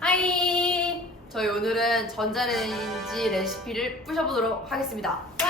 하이! 저희 오늘은 전자레인 지 레시피를 부셔보도록 하겠습니다. 와!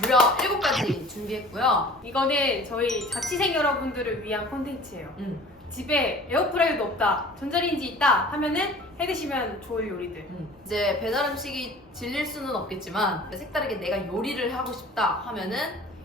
무려 7가지 준비했고요. 이거는 저희 자취생 여러분들을 위한 콘텐츠예요. 음, 집에 에어프라이어도 없다, 전자레인지 있다 하면은 해드시면 좋을 요리들. 음. 이제 배달 음식이 질릴 수는 없겠지만 색다르게 내가 요리를 하고 싶다 하면은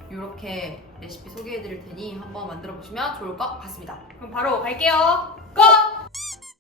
이렇게 레시피 소개해드릴 테니 한번 만들어 보시면 좋을 것 같습니다. 그럼 바로 갈게요. 고!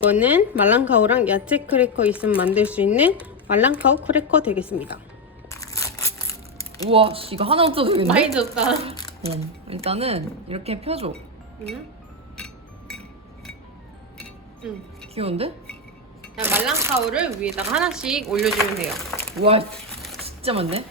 이거는 말랑카우랑 야채 크래커 있으면 만들 수 있는 말랑카우 크래커 되겠습니다. 우와, 씨, 이거 하나 없어도 되겠네. 많이 줬다. 어, 일단은 이렇게 펴줘. 응? 응. 귀여운데? 그냥 말랑카우를 위에다가 하나씩 올려주면 돼요. 우와, 진짜 많네.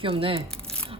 귀엽네.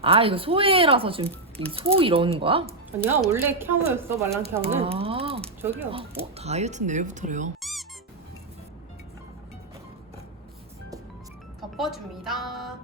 아, 이거 소회라서 지금 이 소 이러는 거야? 아니야 원래 캬우였어 말랑카우는. 아, 저기요. 어, 다이어트 내일부터래요. 덮어줍니다.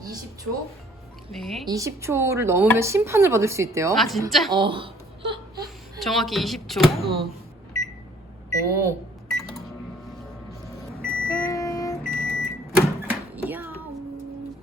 이 20초. 네. 20초를 넘으면 심판을 받을 수 있대요. 아 진짜? 어. 정확히 20초. 어. 오. 야옹.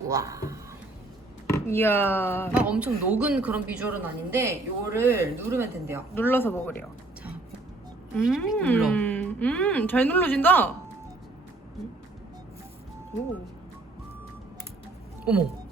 와. 이야. 막 엄청 녹은 그런 비주얼은 아닌데 요거를 누르면 된대요. 눌러서 먹으래요. 자, 음. 눌러. 음, 잘 눌러진다. 오. 어머.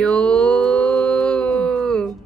요.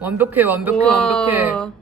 완벽해, 완벽해, 우와. 완벽해.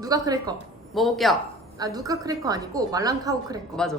누가 크래커? 먹을게요. 아 누가 크래커 아니고 말랑카우 크래커. 맞아.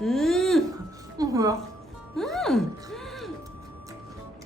음, 어, 뭐야?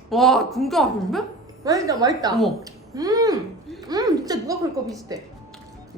와, 진짜 맛있는데? 맛있다, 맛있다. 어머, 음, 음, 진짜 누가 크래커 비슷해.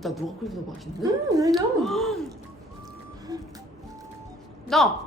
나 누가 그래서 맛있는데? 음, 왜냐? 나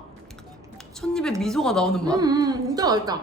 첫입에 미소가 나오는 맛. 음, 음, 진짜 맛있다.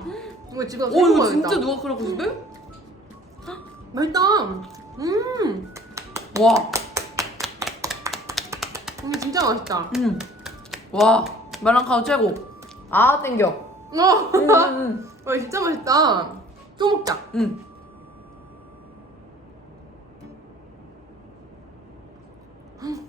이거 집에 가서 오, 이거 먹어야겠다. 진짜 누가 그래 그러는데? 맛있다. 음, 와, 이거 진짜 맛있다. 음, 와, 말랑카우 최고. 아, 땡겨. 어, 음, 음, 와, 진짜 맛있다. 또 먹자. 음.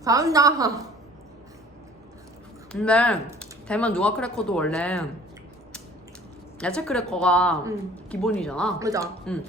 잘한다. 근데 대만 누가 크래커도 원래 야채 크래커가 음, 기본이잖아. 맞아. 응.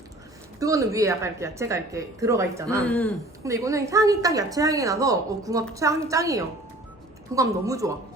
그거는 위에 약간 이렇게 야채가 이렇게 들어가 있잖아. 음. 근데 이거는 향이 딱 야채 향이 나서 어, 궁합 향이 짱이에요. 궁합 너무 좋아.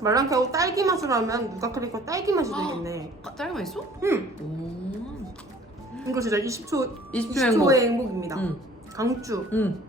말랑카우 딸기 맛으로 하면 누가 크래커 딸기 맛이 되겠네. 아, 딸기만 있어? 음, 오. 이거 진짜 20초 20초 20초의 행복. 행복입니다. 응. 강추. 응.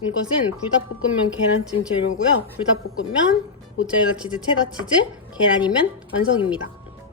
이것은 불닭볶음면 계란찜 재료고요. 불닭볶음면, 모짜렐라 치즈, 체다 치즈, 계란이면 완성입니다.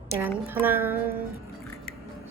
계란 하나.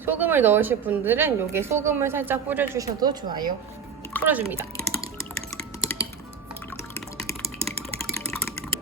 소금을 넣으실 분들은 여기에 소금을 살짝 뿌려주셔도 좋아요. 풀어줍니다.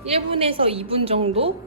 1분에서 2분 정도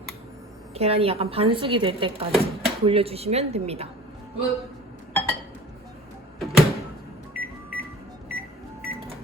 계란이 약간 반숙이 될 때까지 돌려주시면 됩니다. 왜?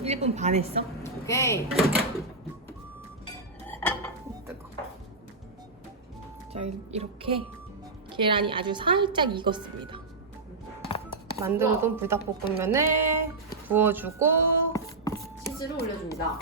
1분 반 했어? 오케이. 뜨거. 자 이렇게 계란이 아주 살짝 익었습니다. 만들어둔 불닭볶음면을 부어주고 치즈를 올려줍니다.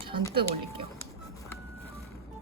잔뜩 올릴게요.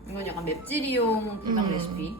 이건 약간 맵찔이용 불닭 음. 레시피.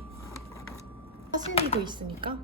파슬리도 있으니까.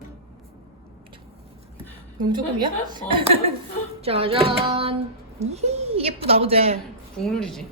너무 조금이야? 짜잔. 이히, 예쁘다 그제? 국룰이지.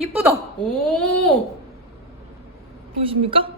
예쁘다. 오. 보이십니까?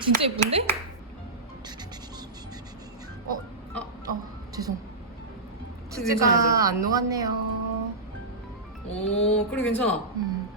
진짜 예쁜데? 어, 아, 아, 죄송. 치즈가 안 녹았네요. 오 그래 괜찮아. 음.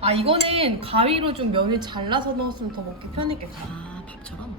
아 이거는 가위로 좀 면을 잘라서 넣었으면 더 먹기 편했겠다. 아 밥처럼.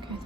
그래서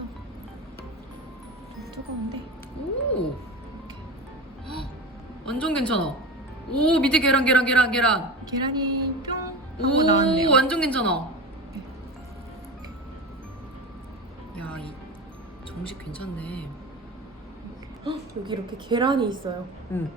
좀 뜨거운데. 오. 헉, 완전 괜찮아. 오 밑에 계란 계란 계란 계란. 계란이 뿅 하고 오 나왔네요. 완전 괜찮아. 야이 정식 괜찮네. 여기 이렇게 계란이 있어요. 응.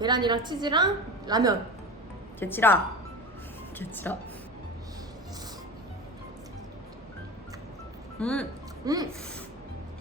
계란이랑 치즈랑 라면. 개치라. 개치라. 음. 음.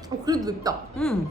어 그래도 맵다. 음.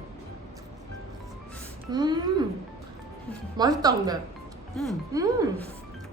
음. 맛있다 근데. 음. 음.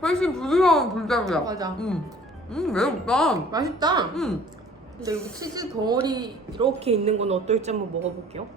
훨씬 부드러운 불닭이야. 맞아. 음. 음 매운다. 맛있다. 음. 근데 여기 치즈 덩어리 이렇게 있는 건 어떨지 한번 먹어볼게요.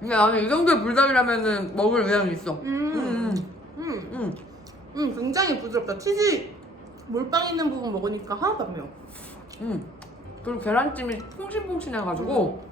근데 나는 이 정도의 불닭이라면은 먹을 의향이 있어. 음. 음. 음. 음. 음. 굉장히 부드럽다. 치즈 몰빵 있는 부분 먹으니까 하나도 안 매워. 음. 그리고 계란찜이 퐁신퐁신해가지고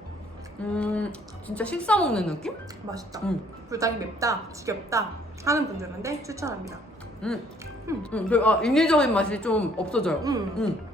음 진짜 식사 먹는 느낌? 맛있다. 음. 불닭이 맵다, 지겹다 하는 분들한테 추천합니다. 음. 음. 음. 그, 아, 인위적인 맛이 좀 없어져요. 음. 음.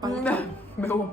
맛있다. 음. 매워.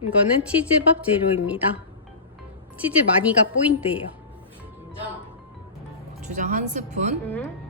이거는 치즈밥 재료입니다. 치즈 많이가 포인트예요. 주장 한 스푼. 음.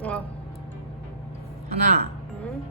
와. 하나, 음.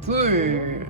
둘.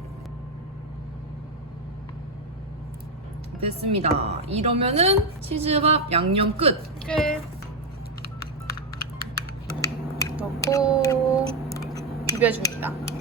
됐습니다. 이러면은 치즈밥 양념 끝. 끝. 넣고 비벼줍니다.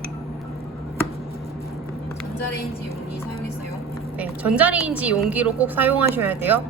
전자레인지 용기 사용했어요. 네, 전자레인지 용기로 꼭 사용하셔야 돼요.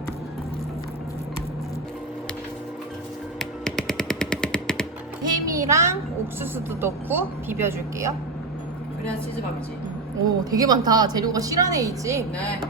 햄이랑 옥수수도 넣고 비벼줄게요. 그래야 치즈밥이지. 오, 되게 많다. 재료가 실하네, 이지. 네.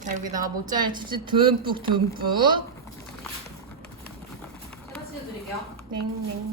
자, 여기다가 모짜렐라 치즈 듬뿍 듬뿍. 드릴게요. 냉냉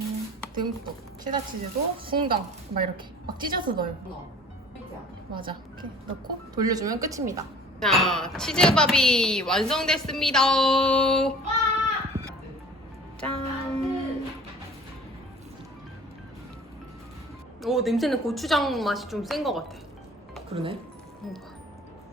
듬뿍. 체다 치즈도 숭당. 막 이렇게 막 찢어서 넣어요. 넣어. 페이트야. 맞아. 이렇게 넣고 돌려주면 끝입니다. 자, 치즈밥이 완성됐습니다. 짠. 오 냄새는 고추장 맛이 좀 센 것 같아. 그러네.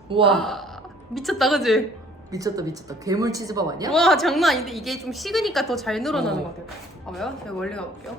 우와. 아, 미쳤다, 그지? 미쳤다 미쳤다. 괴물 치즈밥 아니야? 와 장난 아닌데 이게 좀 식으니까 더 잘 늘어나는 어. 것 같아요. 봐봐요, 제가 멀리 가볼게요.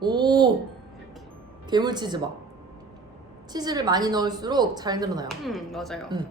오. 괴물 치즈밥. 치즈를 많이 넣을수록 잘 늘어나요. 음 맞아요. 음.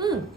음.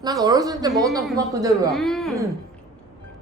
난 어렸을 때 먹었던 그맛 그대로야. 음.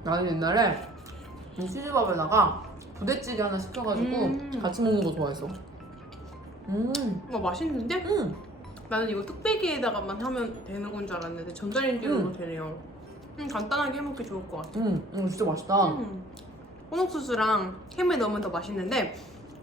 나는 옛날에 이 치즈밥에다가 부대찌개 하나 시켜가지고 음. 같이 먹는 거 좋아했어. 음. 와 맛있는데? 음. 나는 이거 뚝배기에다가만 하면 되는 건 줄 알았는데 전자레인지로도 음. 되네요. 음 간단하게 해먹기 좋을 것 같아. 음. 음. 진짜 맛있다. 음. 홍옥수수랑 햄을 넣으면 더 맛있는데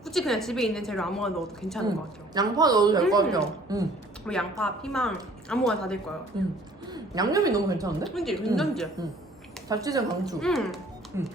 굳이 그냥 집에 있는 재료 아무거나 넣어도 괜찮은 음. 것 같아요. 양파 넣어도 될것 음. 같아요. 음. 뭐 양파, 피망 아무거나 다 될 거예요. 음. 양념이 너무 괜찮은데? 그지? 괜찮지? 잡치즈 강추. 음. 음.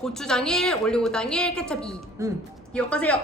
고추장 1, 올리고당 1, 케첩 2. 음. 기억하세요.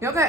이렇게.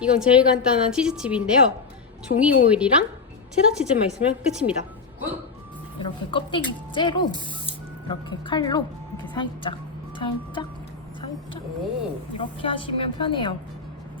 이건 제일 간단한 치즈칩인데요. 종이 오일이랑 체다 치즈만 있으면 끝입니다. 굿. 이렇게 껍데기 째로 이렇게 칼로 이렇게 살짝, 살짝, 살짝 오. 이렇게 하시면 편해요.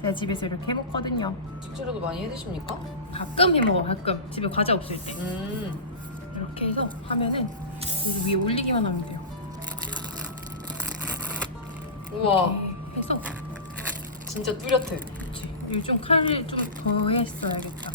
제가 집에서 이렇게 해먹거든요. 식재료도 많이 해 드십니까? 가끔 해먹어, 가끔. 집에 과자 없을 때. 음. 이렇게 해서 하면은 여기 위에 올리기만 하면 돼요. 우와. 이렇게 해서 진짜 뚜렷해. 그치. 요즘 칼을 좀 더 했어야겠다.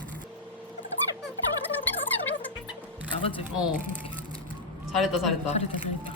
나가지? 어. 잘했다 잘했다. 잘했다, 잘했다.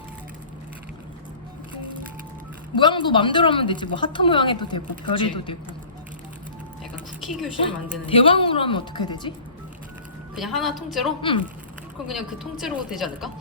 모양도 맘대로 하면 되지. 뭐 하트 모양 해도 되고, 별 그치. 해도 되고. 약간 쿠키 교실 만드는. 대왕으로 하면 어떻게 되지? 그냥 하나 통째로? 응. 그럼 그냥 그 통째로 되지 않을까?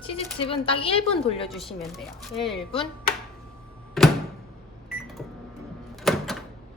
치즈칩은 딱 1분 돌려주시면 돼요. 1분.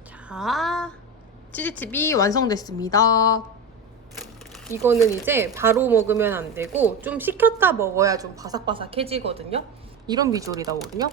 자, 치즈칩이 완성됐습니다. 이거는 이제 바로 먹으면 안 되고 좀 식혔다 먹어야 좀 바삭바삭해지거든요. 이런 비주얼이 나오거든요.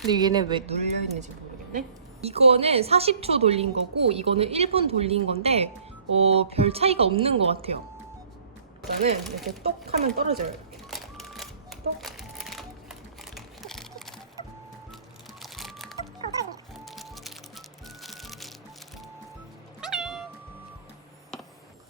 근데 얘네 왜 눌려 있는지 모르겠네. 이거는 40초 돌린 거고 이거는 1분 돌린 건데 어, 별 차이가 없는 것 같아요. 이거는 이렇게 똑 하면 떨어져요. 이렇게. 똑.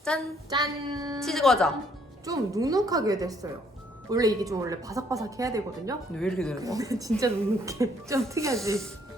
짠! 짠. 치즈 과자. 좀 눅눅하게 됐어요. 원래 이게 좀 원래 바삭바삭 해야 되거든요. 근데 왜 이렇게 되는 거야? 진짜 눅눅해. 좀 특이하지.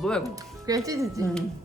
뭐야 이거? 그냥 치즈지. 음.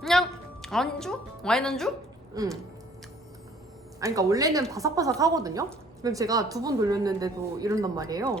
그냥 안주? 와인 안주? 응. 아니 그러니까 원래는 바삭바삭 하거든요. 근데 제가 두 번 돌렸는데도 이런단 말이에요.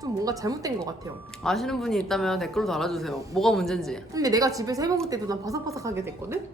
좀 뭔가 잘못된 것 같아요. 아시는 분이 있다면 댓글로 달아주세요. 뭐가 문제인지. 근데 내가 집에서 해 먹을 때도 난 바삭바삭하게 됐거든.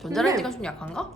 전자레인지가 좀 약한가?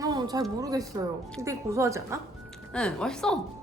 어, 잘 모르겠어요. 근데 고소하지 않아? 네, 맛있어.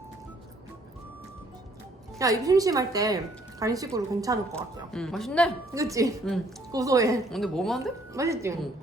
야, 입 심심할 때 간식으로 괜찮을 것 같아요. 음, 맛있네. 그치? 음. 고소해. 근데 돼? 맛있지? 응.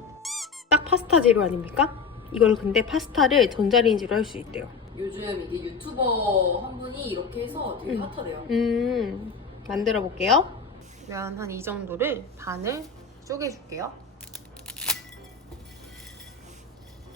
딱 파스타 재료 아닙니까? 이걸 근데 파스타를 전자레인지로 할 수 있대요. 요즘 이게 유튜버 한 분이 이렇게 해서 되게 음. 핫하대요. 음, 만들어 볼게요. 면한이 정도를 반을 쪼개줄게요.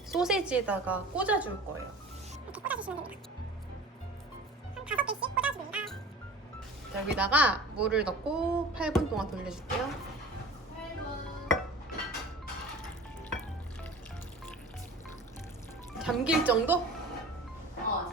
소세지에다가 꽂아줄 거예요. 자, 여기다가 물을 넣고 8분 동안 돌려줄게요. 8분. 잠길 정도? 어,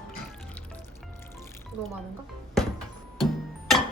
너무 많은가?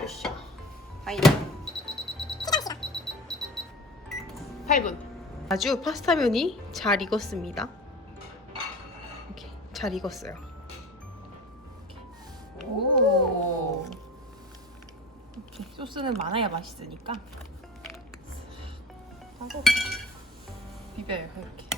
으쌰. 아이. 8분. 아주 파스타면이 잘 익었습니다. 이렇게 잘 익었어요. 오. 이렇게 소스는 많아야 맛있으니까. 하고 비벼요 이렇게.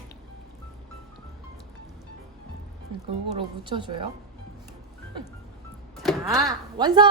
골고루 묻혀줘요. 자 완성.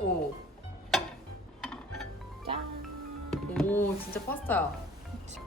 오. 짠. 오, 진짜 파스타야.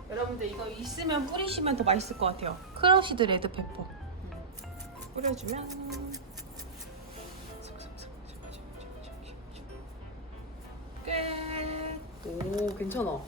여러분들 이거 있으면 뿌리시면 더 맛있을 것 같아요. 크러쉬드 레드 페퍼 뿌려주면 끝. 오, 괜찮아.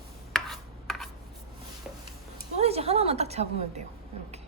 소세지 하나만 딱 잡으면 돼요. 이렇게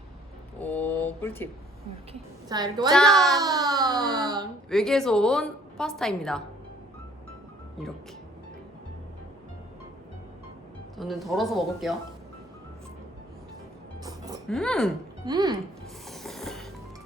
오, 꿀팁. 이렇게. 자 이렇게 짠! 완성. 외계에서 온 파스타입니다. 이렇게. 저는 덜어서 먹을게요. 음, 음,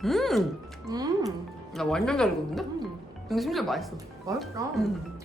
음, 음, 나 완전 잘 익었는데? 음. 근데 심지어 맛있어. 맛있다. 음,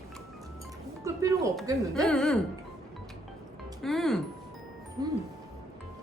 그 필요가 없겠는데? 음, 음. 음,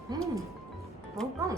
음. 맛있다.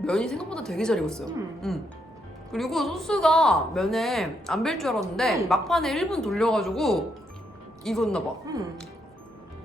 면이 생각보다 되게 잘 익었어요. 음. 음. 그리고 소스가 면에 안벨줄 알았는데 음. 막판에 1분 돌려가지고 익었나 봐. 음.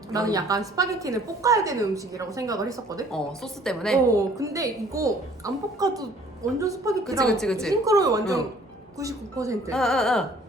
나는 약간 스파게티는 볶아야 되는 음식이라고 생각을 했었거든. 어 소스 때문에. 어, 근데 이거 안 볶아도 완전 스파게티랑 그치, 그치, 그치. 싱크로율 완전 99%. 응, 응, 응.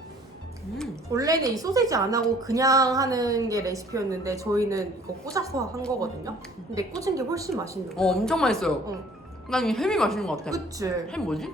음. 원래는 이 소세지 안 하고 그냥 하는 게 레시피였는데 저희는 이거 꽂아서 한 거거든요. 근데 꽂은 게 훨씬 맛있는 어 거. 엄청 맛있어요. 어. 난 이 햄이 맛있는 것 같아. 그치. 햄 뭐지?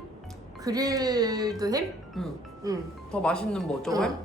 그릴드 햄? 응. 응. 더 맛있는 뭐 어쩌고 햄?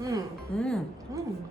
응. 음. 응.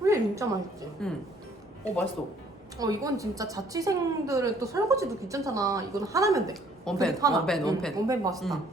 근데 진짜 맛있지. 음. 어 맛있어. 어 이건 진짜 자취생들은 또 설거지도 귀찮잖아. 이건 하나면 돼. 원팬, 하나. 원팬, 응, 원팬. 원팬 파스타. 음.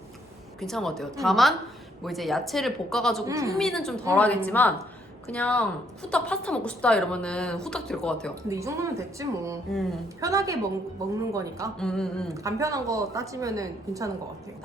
괜찮은 것 같아요. 다만 뭐 이제 야채를 볶아가지고 음. 풍미는 좀 덜하겠지만 그냥 후딱 파스타 먹고 싶다 이러면은 후딱 될 것 같아요. 근데 이 정도면 됐지 뭐. 음. 편하게 먹, 먹는 거니까. 음, 음, 음. 간편한 거 따지면은 괜찮은 것 같아요.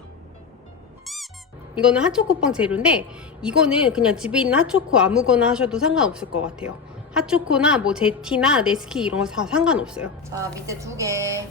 이거는 핫초코빵 재료인데 이거는 그냥 집에 있는 핫초코 아무거나 하셔도 상관없을 것 같아요. 핫초코나 뭐 제티나 네스키 이런 거 다 상관없어요. 자 밑에 두 개.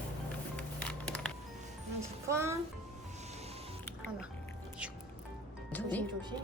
한 스푼. 조심. 조심.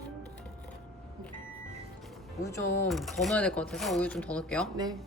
우유 좀 더 넣어야 될 것 같아서 우유 좀 더 넣을게요. 네.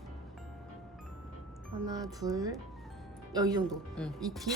하나, 둘, 여, 이 정도. 응. 이 뒤.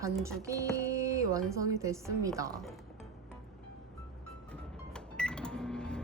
반죽이 완성이 됐습니다.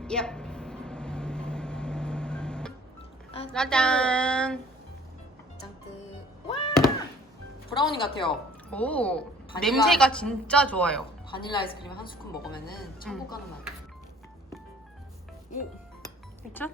얍. 짜잔. 짱뜨. 브라우니 같아요. 오. 바닐라. 냄새가 진짜 좋아요. 바닐라 아이스크림 한 스푼 먹으면은 천국 가는 맛. 오. 진짜?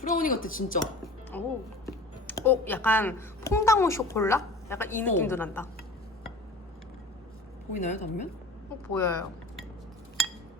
브라우니 같아 진짜. 오. 오, 약간 퐁당오 쇼콜라? 약간 이 느낌도 오. 난다. 보이나요 단면? 어, 보여요.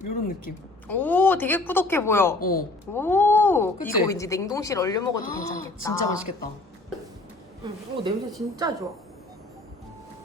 이런 느낌. 오, 되게 꾸덕해 보여. 어. 오, 그치? 이거 이제 냉동실 얼려 먹어도 괜찮겠다. 진짜 맛있겠다. 응. 오, 냄새 진짜 좋아.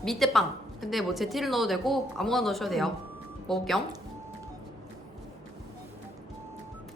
밑에 빵. 근데 뭐 제티를 넣어도 되고 아무거나 넣으셔도 돼요. 먹을게요.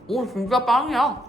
오 진짜 빵이야.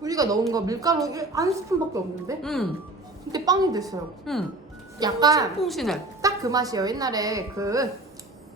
우리가 넣은 거 밀가루 일- 한 스푼밖에 없는데? 음. 근데 빵이 됐어요. 음. 약간 퐁신해. 딱 그 맛이에요. 옛날에 그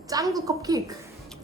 짱구 컵케이크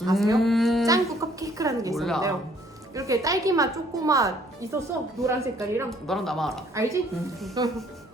아세요? 음. 짱구 컵케이크라는 게 몰라. 있었는데요. 이렇게 딸기맛, 초코맛 있었어. 노란 색깔이랑. 너랑 나만 알아. 알지? 음.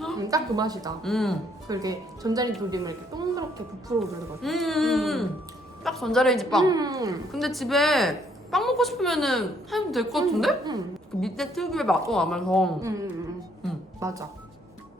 음, 딱 그 맛이다. 음. 이렇게 전자레인지 돌리면 이렇게 동그랗게 부풀어 오르는 거. 음. 딱 전자레인지 빵. 음. 근데 집에 빵 먹고 싶으면은 해도 될 것 같은데? 음. 그 밑에 특유의 맛도 나면서 음. 음. 음. 음. 맞아.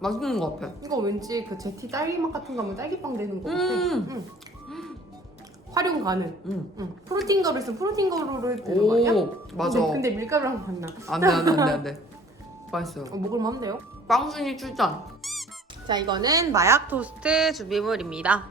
맛있는 것 같아. 이거 왠지 그 제티 딸기 맛 같은 거 하면 딸기빵 되는 거 같아. 음. 음. 활용 가능. 음. 응. 프로틴 가루 있으면 프로틴 가루를 되는 거 아니야? 오 맞아. 근데, 근데 밀가루랑 만나. 안돼 안돼 안돼 안돼. 맛있어요. 어, 먹을만 한데요? 빵순이 출전. 자, 이거는 마약 토스트 준비물입니다.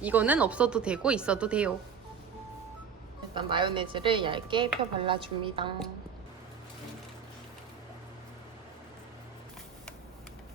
이거는 없어도 되고 있어도 돼요. 일단 마요네즈를 얇게 펴 발라줍니다.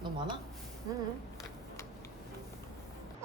너무 많아? 음.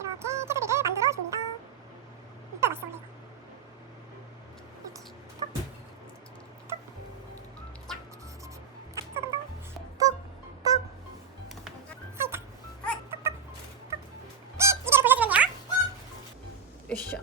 이렇게 테두리를 만들어 줍니다. 진짜 맛있어 이거. 이렇 으쌰.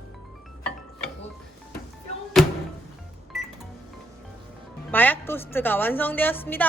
마약 토스트가 완성되었습니다.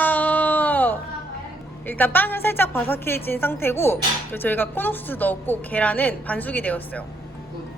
일단 빵은 살짝 바삭해진 상태고 저희가 콘옥수수 넣었고 계란은 반숙이 되었어요. 이렇게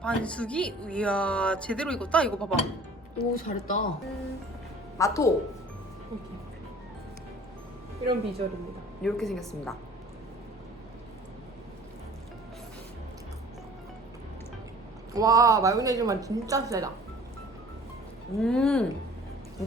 반숙이 이야 제대로 익었다 이거 봐봐. 오 잘했다. 마토 이런 비주얼입니다. 이렇게 생겼습니다. 와 마요네즈 맛 진짜 세다. 음.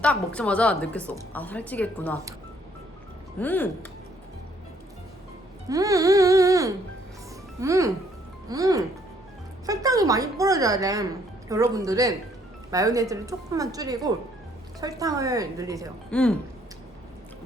딱 먹자마자 느꼈어. 아 살찌겠구나. 음. 음 음 음 음, 음. 설탕이 많이 뿌려져야 돼. 여러분들은 마요네즈를 조금만 줄이고 설탕을 늘리세요. 음.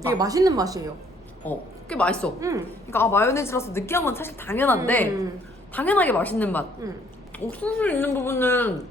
되게 맛있는 맛이에요. 어. 꽤 맛있어. 음. 그러니까 아, 마요네즈라서 느끼한 건 사실 당연한데 음, 당연하게 맛있는 맛. 음. 옥수수 있는 부분은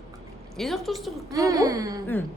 이삭 토스트 같기도 하고. 음. 음.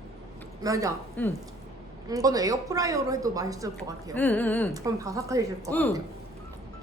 맞아. 음. 이거는 에어프라이어로 해도 맛있을 것 같아요. 음. 음. 그럼 바삭해질 것 음. 같아요.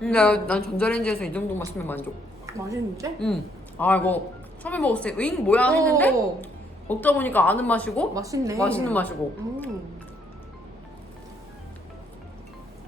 음. 난, 난 전자레인지에서 이 정도 맛이면 만족. 맛있는데? 음. 아 이거 처음에 먹었을 때응 뭐야 했는데 오, 먹다 보니까 아는 맛이고 맛있네. 맛있는 맛이고. 음.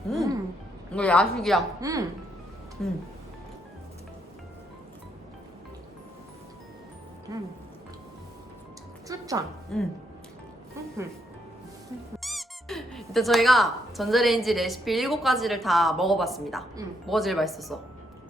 음. 음. 이거 야식이야. 음. 음. 음. 추천. 음. 음. 일단 저희가 전자레인지 레시피 7가지를 다 먹어봤습니다. 음. 뭐가 제일 맛있었어?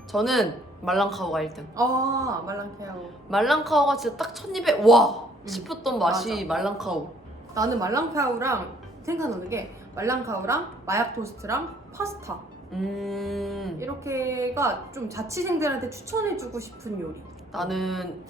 저는 말랑카오가 1등. 아 말랑카오. 말랑카오가 진짜 딱 첫 입에 와 음. 싶었던 맛이 말랑카오. 나는 말랑카오랑 생각나는 게 말랑카오랑 마약 토스트랑 파스타 음. 이렇게가 좀 자취생들한테 추천해주고 싶은 요리. 나는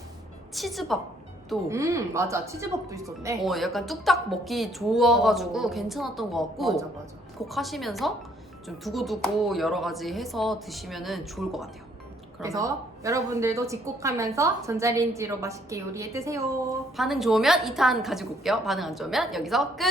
치즈밥도 음 맞아 치즈밥도 있었네. 어 약간 뚝딱 먹기 좋아가지고 어. 괜찮았던 것 같고 맞아 맞아. 꼭 하시면서 좀 두고두고 여러 가지 해서 드시면은 좋을 것 같아요. 그래서 그래서 여러분들도 집콕하면서 전자레인지로 맛있게 요리해 드세요. 반응 좋으면 2탄 가지고 올게요. 반응 안 좋으면 여기서 끝!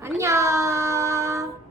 안녕.